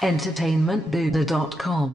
entertainmentbuddha.com.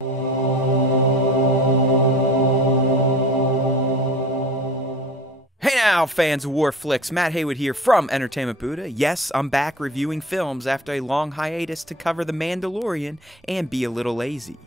Hey now, fans of war flicks, Matt Heywood here from Entertainment Buddha. Yes, I'm back reviewing films after a long hiatus to cover The Mandalorian and be a little lazy.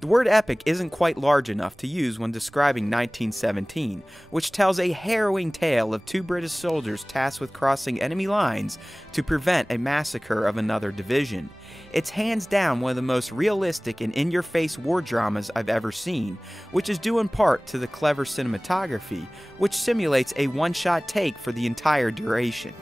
The word epic isn't quite large enough to use when describing 1917, which tells a harrowing tale of two British soldiers tasked with crossing enemy lines to prevent a massacre of another division. It's hands down one of the most realistic and in your face war dramas I've ever seen, which is due in part to the clever cinematography, which simulates a one shot take for the entire duration.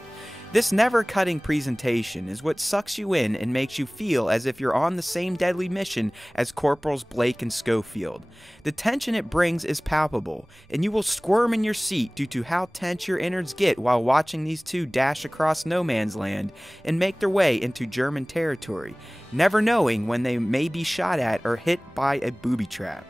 This never cutting presentation is what sucks you in and makes you feel as if you're on the same deadly mission as Corporals Blake and Schofield. The tension it brings is palpable, and you will squirm in your seat due to how tense your innards get while watching these two dash across no man's land and make their way into German territory, never knowing when they may be shot at or hit by a booby trap.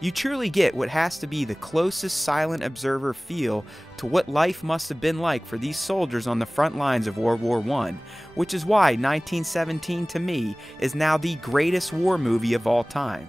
You truly get what has to be the closest silent observer feel to what life must have been like for these soldiers on the front lines of World War I, which is why 1917 to me is now the greatest war movie of all time.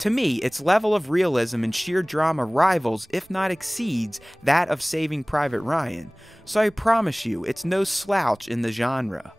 To me, its level of realism and sheer drama rivals, if not exceeds, that of Saving Private Ryan, so I promise you, it's no slouch in the genre.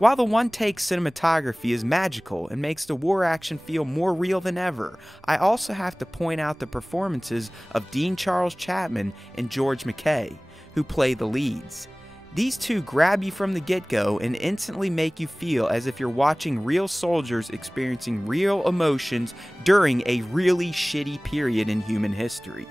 While the one take cinematography is magical and makes the war action feel more real than ever, I also have to point out the performances of Dean Charles Chapman and George MacKay, who play the leads. These two grab you from the get go and instantly make you feel as if you're watching real soldiers experiencing real emotions during a really shitty period in human history.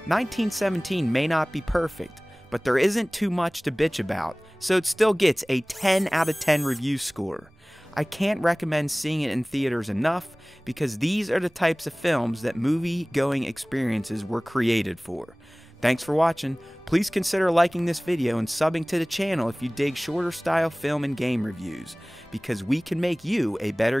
1917 may not be perfect, but there isn't too much to bitch about, so it still gets a 10 out of 10 review score. I can't recommend seeing it in theaters enough because these are the types of films that movie going experiences were created for. Thanks for watching. Please consider liking this video and subbing to the channel if you dig shorter style film and game reviews, because we can make you a better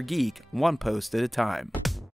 geek one post at a time.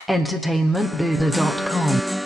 entertainmentbuddha.com.